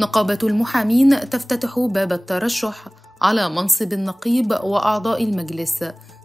نقابة المحامين تفتتح باب الترشح على منصب النقيب وأعضاء المجلس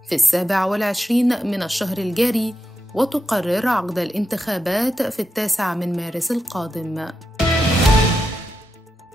في السابع والعشرين من الشهر الجاري وتقرر عقد الانتخابات في التاسع من مارس القادم.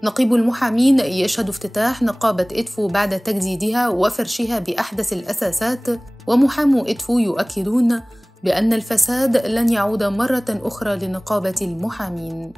نقيب المحامين يشهد افتتاح نقابة إدفو بعد تجديدها وفرشها بأحدث الأساسات ومحامو إدفو يؤكدون بأن الفساد لن يعود مرة أخرى لنقابة المحامين.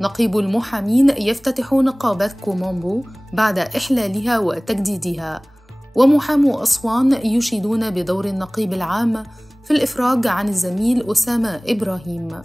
نقيب المحامين يفتتح نقابة كومومبو بعد إحلالها وتجديدها. ومحامو أسوان يشيدون بدور النقيب العام في الإفراج عن الزميل أسامة إبراهيم.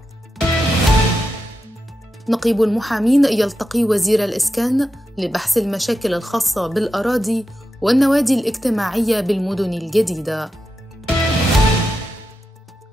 نقيب المحامين يلتقي وزير الإسكان لبحث المشاكل الخاصة بالأراضي والنوادي الاجتماعية بالمدن الجديدة.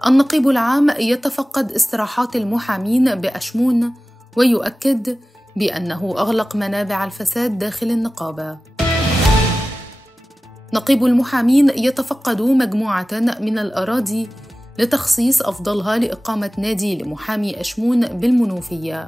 النقيب العام يتفقد استراحات المحامين بأشمون ويؤكد بأنه أغلق منابع الفساد داخل النقابة. نقيب المحامين يتفقد مجموعة من الأراضي لتخصيص أفضلها لإقامة نادي لمحامي أشمون بالمنوفية.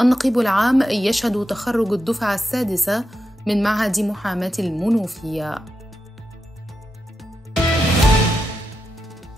النقيب العام يشهد تخرج الدفعة السادسة من معهد محاماة المنوفية.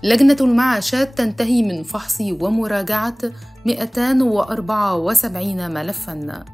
لجنة المعاشات تنتهي من فحص ومراجعة 274 ملفاً.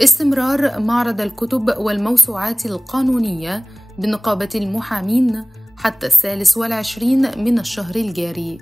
استمرار معرض الكتب والموسوعات القانونية بنقابة المحامين حتى الثالث والعشرين من الشهر الجاري